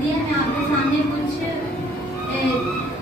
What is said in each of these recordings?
दिया है। मैं आपके सामने कुछ ए,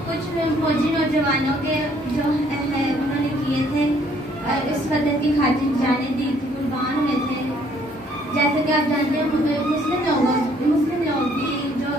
कुछ फौजी नौजवानों के जो है उन्होंने किए थे। इस वतन की खातिर जाने दी थी कुर्बान हुए थे। जैसे कि आप जानते हैं मुस्लिम लोग मुस्लिम लोग की जो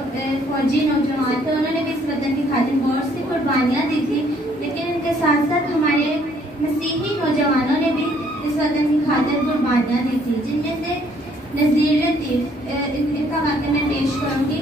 फौजी नौजवान थे उन्होंने भी इस वतन की खातिर बहुत सी कुर्बानियाँ दी थी। लेकिन इनके साथ साथ हमारे मसीही नौजवानों ने भी इस वतन की खातिर कुर्बानियाँ दी थी जिनमें से नज़ीर लतीफ़ इनका वाक्य मैं पेश करूँगी।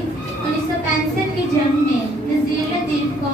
पैंसठ की जंग में नज़ीर लतीफ़ को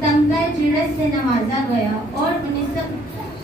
तमगा जुड़त से नवाजा गया और उन्नीस सौ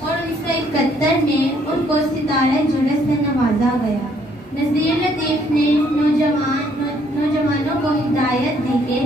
और उन्नीस सौ इकहत्तर में उनको सितारा जुड़त से नवाजा गया। नज़ीर लतीफ़ ने नौजवान नौजवानों को हिदायत दी कि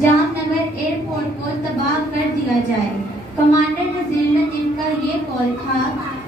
जामनगर एयरपोर्ट को तबाह कर दिया जाए। कमांडर नज़ीर लतीफ़ का ये कॉल था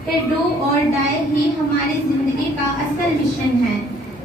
कि डू और डाई ही हमारी ज़िंदगी का असल मिशन है।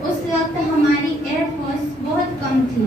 उस वक्त हमारी कम थी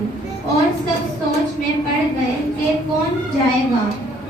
और सब सोच में पड़ गए कि कौन जाएगा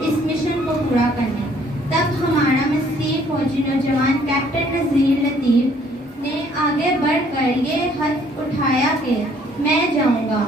इस मिशन को पूरा करने। तब हमारा मसीह फौजी नौजवान कैप्टन नजीर लतीफ़ ने आगे बढ़कर ये हथ उठाया कि मैं जाऊँगा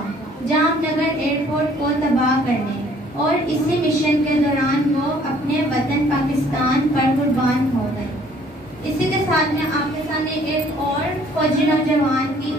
जामनगर एयरपोर्ट को तबाह करने और इसी मिशन के दौरान वो अपने वतन पाकिस्तान पर कुर्बान हो गए। इसी के साथ मैं आपके सामने एक और फौजी नौजवान की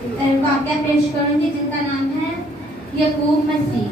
वाक्य पेश करूँगी जिनका नाम है यकूब मसीह।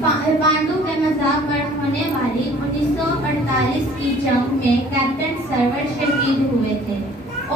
पांडु के मज़ाक पर होने वाली 1948 की जंग में कैप्टन सरवर शहीद हुए थे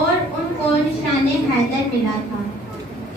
और उनको निशाने हैदर मिला था।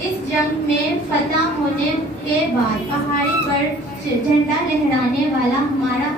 इस जंग में फतह होने के बाद पहाड़ी पर झंडा लहराने वाला हमारा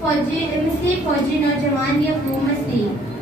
फौजी, मसीह फौजी नौजवान यकूब मसीह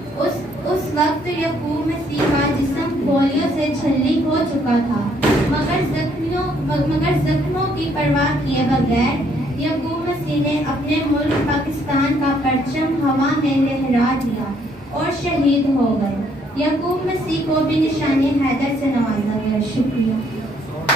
वक्त यकूब मसीह का जिसम पोलियो से छल्ली हो चुका था। मगर जख्मियों मगर जख्मों की परवाह किए बगैर यकूब मसीह ने अपने मुल्क पाकिस्तान का परचम हवा में लहरा दिया और शहीद हो गए। यकूब मसीह को भी निशानी हैदर से नवाजा गया। शुक्रिया।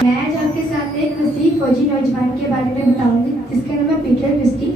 मैं आज आपके साथ एक मसीह फौजी नौजवान के बारे में बताऊँगी, जिसका नाम है पीटर क्रिस्टी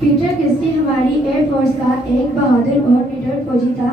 पीटर क्रिस्टी हमारी एयरफोर्स का एक बहादुर और निडर फौजी था।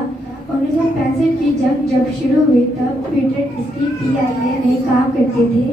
उन्नीस सौ पैंसठ की जंग जब शुरू हुई, तब पीटर क्रिस्टी पीआईए में काम करते थे।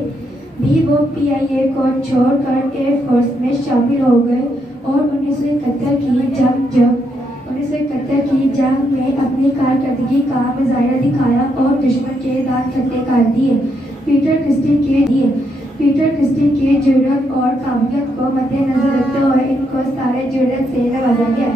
भी वो पीआईए को छोड़कर एयरफोर्स में शामिल हो गए और उन्नीस सौ इकहत्तर की जंग जब उन्नीस सौ इकहत्तर की जंग में अपनी कारकर्दगी का मुजाहरा दिखाया और दुश्मन के दांत खट्टे कर दिए पीटर क्रिस्टी के दिए। पीटर क्रिस्टी की ज़रूरत और काबिलियत को मद्देनजर रखते हुए इनको सारे ज़रूरत से नवाजा गया।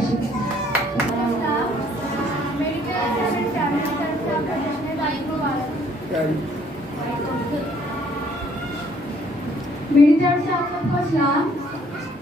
मेरी तरफ़ से आप सबको सलाम।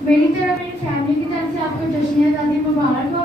मेरी तरफ़ मेरी फैमिली की तरफ़ से आपको जश्न आज़ादी मुबारक हो।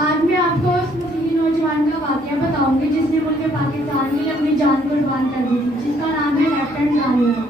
आज मैं आपको उस मुस्लिम नौजवान का वाक्य बताऊँगी, जिसने मुल्क पाकिस्तान के लिए अपनी जान कुर्बान कर दी थी, जिसका नाम है कैप्टन दानियाल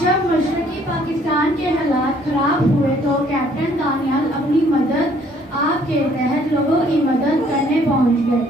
जब मशरकी पाकिस्तान के हालात खराब हुए तो कैप्टन दानियाल अपनी मदद आपके तहत लोगों की मदद करने पहुँच गए।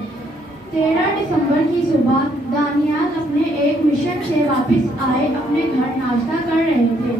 तेरह दिसंबर की सुबह दानियाल अपने एक मिशन से वापस आए, अपने घर नाश्ता कर रहे थे।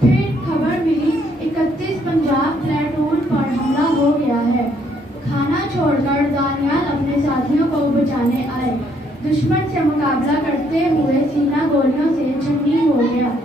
फिर खबर मिली, इकतीस पंजाब प्लेटून पर हमला हो गया है। खाना छोड़कर दानियाल अपने साथियों को बचाने आए। दुश्मन से मुकाबला करते हुए सीना गोलियों से छन्नी हो गया।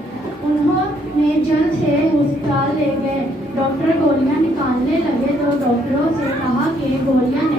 उन्होंने जल्द से अस्पताल ले गए। डॉक्टर गोलियाँ निकालने लगे तो डॉक्टरों से कहा कि गोलियाँ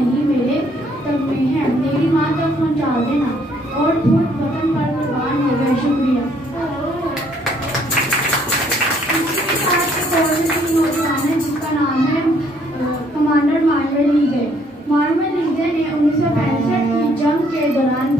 मेरी माँ तक पहुँचा देना और खुद वतन पर कुर्बान हो गए, शुक्रिया। उन्नीस सौ पैंसठ की जंग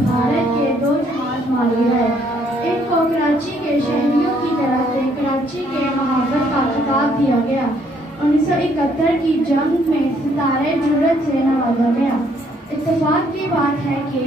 भारत के दो जहाज़ मारे को से कराची के का खिताब दिया गया। उन्नीस सौ इकहत्तर की जंग में सितारे ज़रूरत से नवाजा गया। इतफाक की बात है कि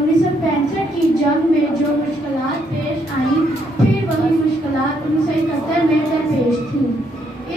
उन्नीस सौ पैंसठ की जंग में जो मुश्किल पेश आई, फिर वही मुश्किल उन्नीस सौ इकहत्तर में दरपेश थी।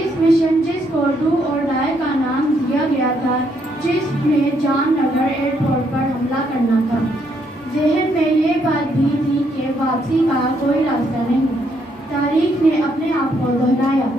इस मिशन जिसको डू और डाई का नाम दिया गया था जिसमें जामनगर एयरपोर्ट पर हमला करना था। जहन में ये बात भी थी कि वापसी का कोई रास्ता नहीं। तारीख ने अपने आप को दोहराया।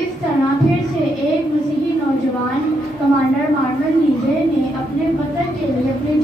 इस तरह फिर से एक मसीही नौजवान कमांडर मार्वल लीजे ने अपने वतन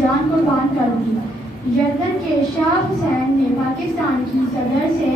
जान कुर्बान कर दी यर्दन के शाह हुसैन ने पाकिस्तान की सदर से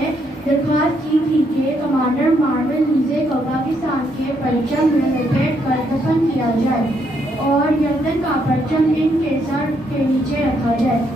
दरख्वास्त की थी कि कमांडर मार्वल लीजे को पाकिस्तान के परचम में लपेट कर दफन किया जाए और यमन का परचम इनके सर के नीचे रखा जाए।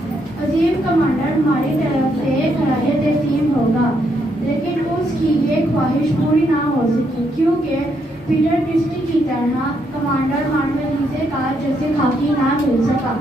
अजीम कमांडर हमारी तरफ़ से खराज तस्लीम होगा, लेकिन उसकी ये ख्वाहिश पूरी ना हो सकी, क्योंकि पीटर क्रिस्टी की तरह कमांडर मार्वल लीजे का जैसे खाकी ना मिल सका।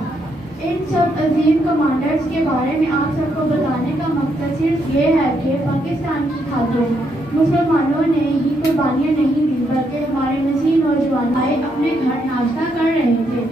इन सब अजीम कमांडर्स के बारे में आप सबको बताने का मकसद सिर्फ़ ये है कि पाकिस्तान की खातिर मुसलमानों ने ही कुर्बानियाँ नहीं दी, बल्कि हमारे नसीब नौजवान आए अपने घर नाश्ता कर रहे थे।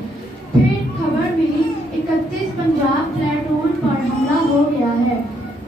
फिर खबर मिली, इकतीस पंजाब प्लेटून पर हमला हो गया है।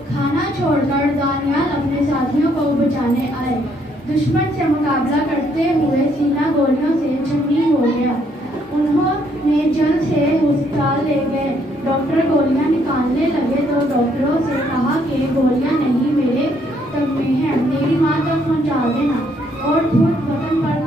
खाना छोड़कर दानियाल अपने साथियों को बचाने आए। दुश्मन से मुकाबला करते हुए सीना गोलियों से छन्नी हो गया उन्होंने जल्द से अस्पताल ले गए। डॉक्टर गोलियाँ निकालने लगे तो डॉक्टरों से कहा कि गोलियाँ नहीं मेरे तब में हैं। मेरी माँ तक पहुँचा देना और खुद वतन पर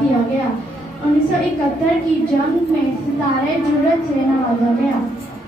दिया गया। उन्नीस सौ इकहत्तर की जंग में सितारे जुरत से नवाजा गया।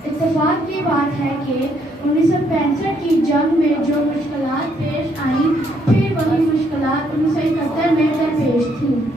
इतफाक की बात है कि उन्नीस सौ पैंसठ की जंग में जो मुश्किल पेश आई, फिर वही मुश्किल उन्नीस सौ इकहत्तर में दरपेश थी।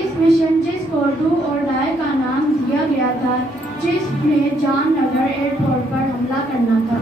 इस मिशन जिसको डू और डाई का नाम दिया गया था, जिसमें जामनगर एयरपोर्ट पर हमला करना था।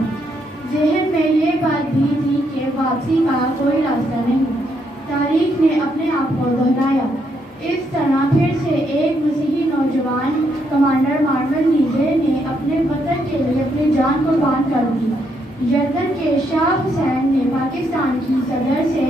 जहन में ये बात भी थी कि वापसी का कोई रास्ता नहीं। तारीख ने अपने आप को दोहराया। इस तरह फिर से एक मसीही नौजवान कमांडर मार्वल लीजे ने अपने वतन के लिए अपनी जान कुर्बान कर दी। यर्दन के शाह हुसैन ने पाकिस्तान की सदर से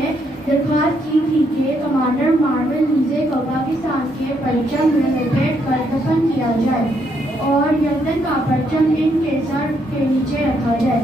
दरख्वास्त की थी कि कमांडर मार्वल लीजे को पाकिस्तान के परचम में लपेट कर दफन किया जाए और यर्दन का परचम इनके सर के नीचे रखा जाए।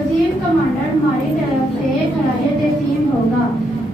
अजीम कमांडर हमारी तरफ़ से खराज तस्लीम होगा,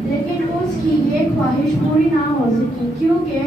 लेकिन उसकी ये ख्वाहिश पूरी ना हो सकी क्योंकि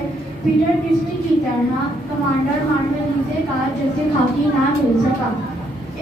पीटर क्रिस्टी की तरह कमांडर मार्वल लीजे का जैसे खाकी ना मिल सका।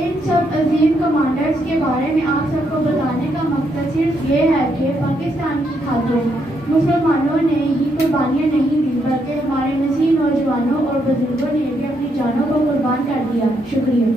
इन सब अजीम कमांडर्स के बारे में आप सबको बताने का मकसद सिर्फ़ ये है कि पाकिस्तान की खातिर मुसलमानों ने ही कुर्बानियाँ नहीं दी बल्कि हमारे नसीब नौजवानों और बुज़ुर्गों ने भी अपनी जानों को कुर्बान कर दिया। शुक्रिया।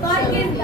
Parking